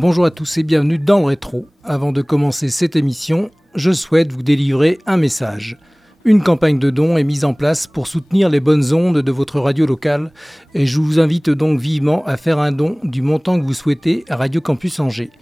Bonjour à tous et bienvenue dans le rétro. Avant de commencer cette émission, je souhaite vous délivrer un message. Une campagne de dons est mise en place pour soutenir les bonnes ondes de votre radio locale et je vous invite donc vivement à faire un don du montant que vous souhaitez à Radio Campus Angers.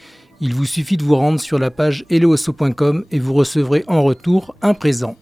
Il vous suffit de vous rendre sur la page helloasso.com et vous recevrez en retour un présent.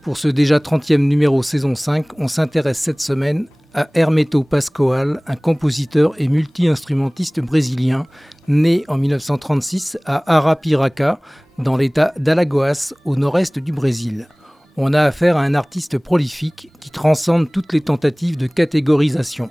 Pour ce déjà 30e numéro saison 5, on s'intéresse cette semaine à Hermeto Pascoal, un compositeur et multi-instrumentiste brésilien, né en 1936 à Arapiraca, dans l'état d'Alagoas, au nord-est du Brésil. On a affaire à un artiste prolifique qui transcende toutes les tentatives de catégorisation.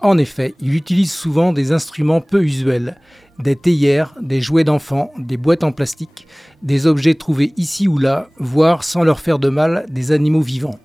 En effet, il utilise souvent des instruments peu usuels, des théières, des jouets d'enfants, des boîtes en plastique, des objets trouvés ici ou là, voire sans leur faire de mal, des animaux vivants.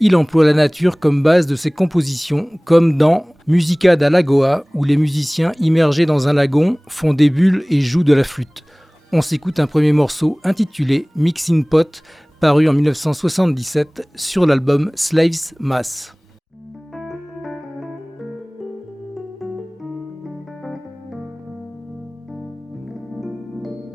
Il emploie la nature comme base de ses compositions, comme dans Musica da Lagoa, où les musiciens immergés dans un lagon font des bulles et jouent de la flûte. On s'écoute un premier morceau intitulé Mixing Pot, paru en 1977 sur l'album Slaves Mass.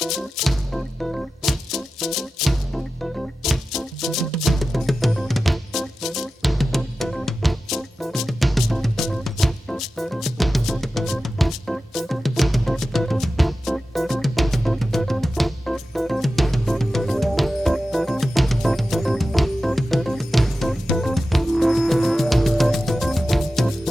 Thank you.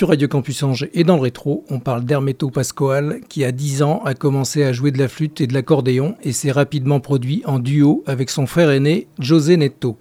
Sur Radio Campus Angers et dans le rétro, on parle d'Hermeto Pascoal qui à 10 ans a commencé à jouer de la flûte et de l'accordéon et s'est rapidement produit en duo avec son frère aîné José Netto.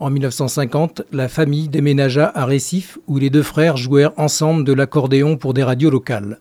En 1950, la famille déménagea à Récif où les deux frères jouèrent ensemble de l'accordéon pour des radios locales.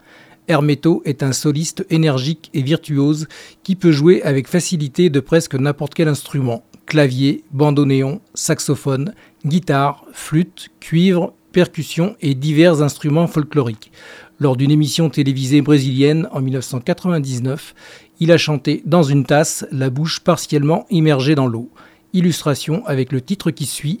Hermeto est un soliste énergique et virtuose qui peut jouer avec facilité de presque n'importe quel instrument clavier, bandoneon, saxophone, guitare, flûte, cuivre, percussions et divers instruments folkloriques. Lors d'une émission télévisée brésilienne en 1999, il a chanté dans une tasse, la bouche partiellement immergée dans l'eau. Illustration avec le titre qui suit,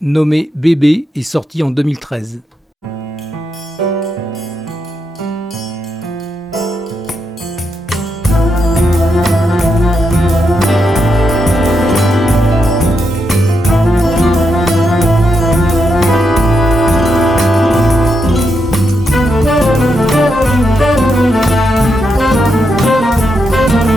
nommé Bébé, et sorti en 2013.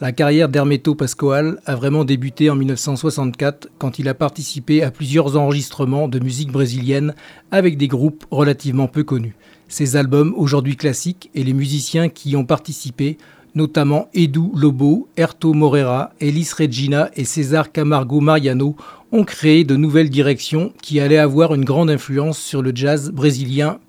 La carrière d'Hermeto Pascoal a vraiment débuté en 1964 quand il a participé à plusieurs enregistrements de musique brésilienne avec des groupes relativement peu connus. Ses albums, aujourd'hui classiques, et les musiciens qui y ont participé, notamment Edu Lobo, Erto Moreira, Elis Regina et César Camargo Mariano, ont créé de nouvelles directions qui allaient avoir une grande influence sur le jazz brésilien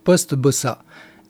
post-bossa.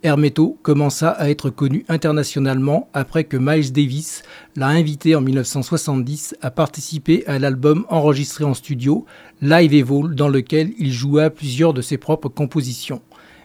Hermeto commença à être connu internationalement après que Miles Davis l'a invité en 1970 à participer à l'album enregistré en studio Live Evol dans lequel il joua plusieurs de ses propres compositions.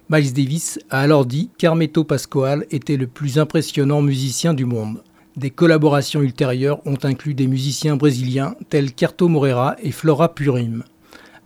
Miles Davis a alors dit qu'Hermeto Pascoal était le plus impressionnant musicien du monde. Des collaborations ultérieures ont inclus des musiciens brésiliens tels qu'Erto Moreira et Flora Purim.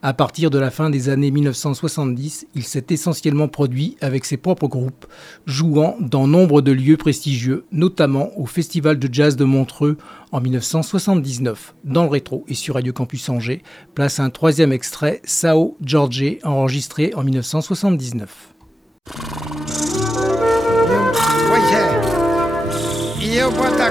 À partir de la fin des années 1970, il s'est essentiellement produit avec ses propres groupes, jouant dans nombre de lieux prestigieux, notamment au Festival de jazz de Montreux en 1979. Dans le rétro et sur Radio Campus Angers, place un troisième extrait, Sao Jorge, enregistré en 1979.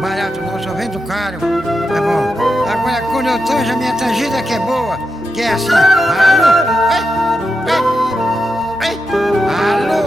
barato não, só vendo caro. Quando eu tanjo a minha tangida que é boa, que é assim. Alô? Ei, ei, ei. Alô?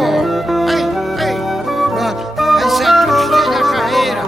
Ei, ei. Pronto. Aí sai tudo cheio na carreira.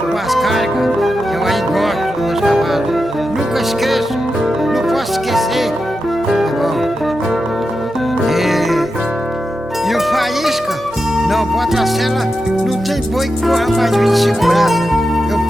Com as cargas. Eu aí gosto dos cavalos. Nunca esqueço. Não posso esquecer. Tá bom. E, e o faísca? Não, bota a cela. Não tem boi que corra mais de 25 braços.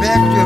pego de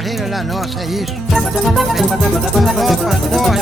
carreira da nossa, é isso. Galopa, corre,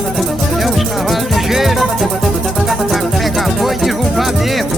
é os cavalos ligeiros pegar boi e derrubar mesmo.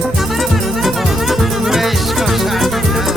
Não é descansado, não.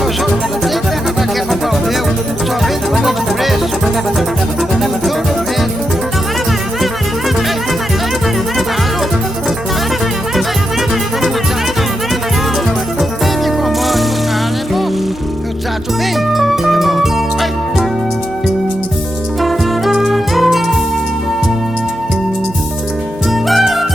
Eu só não tem pra que comprar o meu, só vende por outro preço.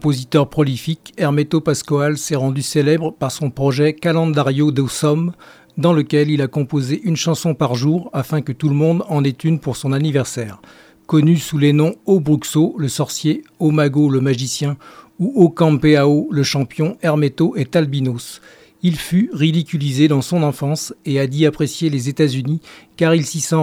Compositeur prolifique, Hermeto Pascoal s'est rendu célèbre par son projet Calendario do Somme, dans lequel il a composé une chanson par jour afin que tout le monde en ait une pour son anniversaire. Connu sous les noms O Bruxo, le sorcier, O Mago, le magicien, ou O Campeao, le champion, Hermeto est albinos. Il fut ridiculisé dans son enfance et a dit apprécier les États-Unis car il s'y sent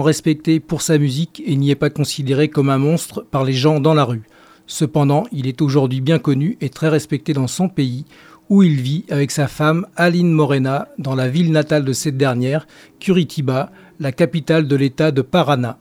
respecté pour sa musique et n'y est pas considéré comme un monstre par les gens dans la rue. Cependant, il est aujourd'hui bien connu et très respecté dans son pays, où il vit avec sa femme Aline Morena dans la ville natale de cette dernière, Curitiba, la capitale de l'État de Paraná.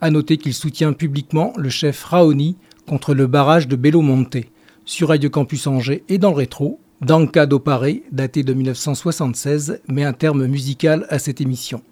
À noter qu'il soutient publiquement le chef Raoni contre le barrage de Belo Monte. Sur Radio Campus Angers et dans le rétro, Danka do Pare, daté de 1976, met un terme musical à cette émission.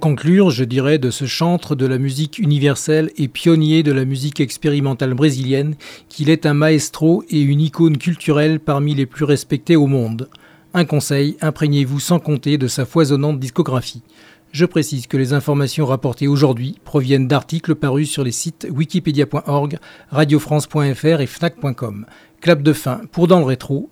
Conclure, je dirais, de ce chantre de la musique universelle et pionnier de la musique expérimentale brésilienne qu'il est un maestro et une icône culturelle parmi les plus respectés au monde. Un conseil, imprégnez-vous sans compter de sa foisonnante discographie. Je précise que les informations rapportées aujourd'hui proviennent d'articles parus sur les sites wikipedia.org, radiofrance.fr et fnac.com. Clap de fin pour Dans le Rétro.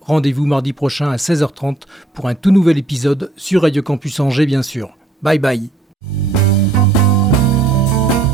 Rendez-vous mardi prochain à 16h30 pour un tout nouvel épisode sur Radio Campus Angers, bien sûr. Bye bye.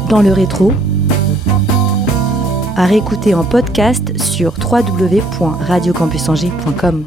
Dans le rétro, à réécouter en podcast sur www.radiocampusangers.com.